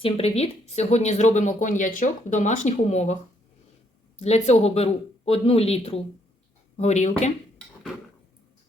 Всім привіт! Сьогодні зробимо коньячок в домашніх умовах. Для цього беру 1 літру горілки,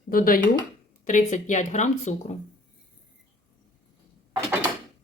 додаю 35 грам цукру.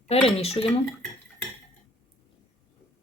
Перемішуємо.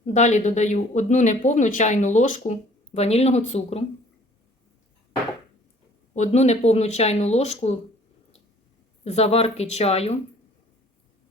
Далі додаю 1 неповну чайну ложку ванільного цукру, 1 неповну чайну ложку заварки чаю,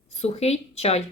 сухий чай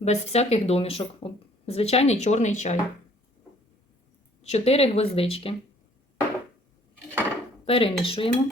без всяких домішок. Звичайний чорний чай. 4 гвоздички. Перемішуємо.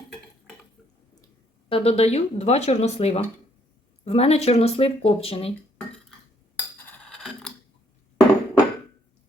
Та додаю 2 чорнослива. В мене чорнослив копчений.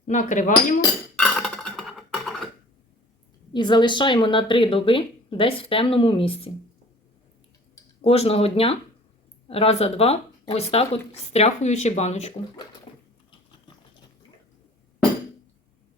Накриваємо і залишаємо на 3 доби десь в темному місці. Кожного дня, раз за два, ось так от стряхуючи баночку.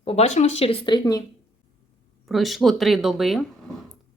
Побачимось через 3 дні. Пройшло 3 доби.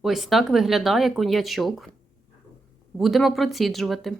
Ось так виглядає коньячок. Будемо проціджувати.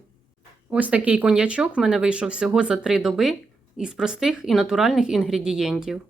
Ось такий коньячок в мене вийшов всього за 3 доби із простих і натуральних інгредієнтів.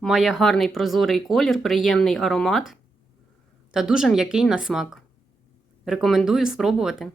Має гарний прозорий колір, приємний аромат та дуже м'який на смак. Рекомендую спробувати.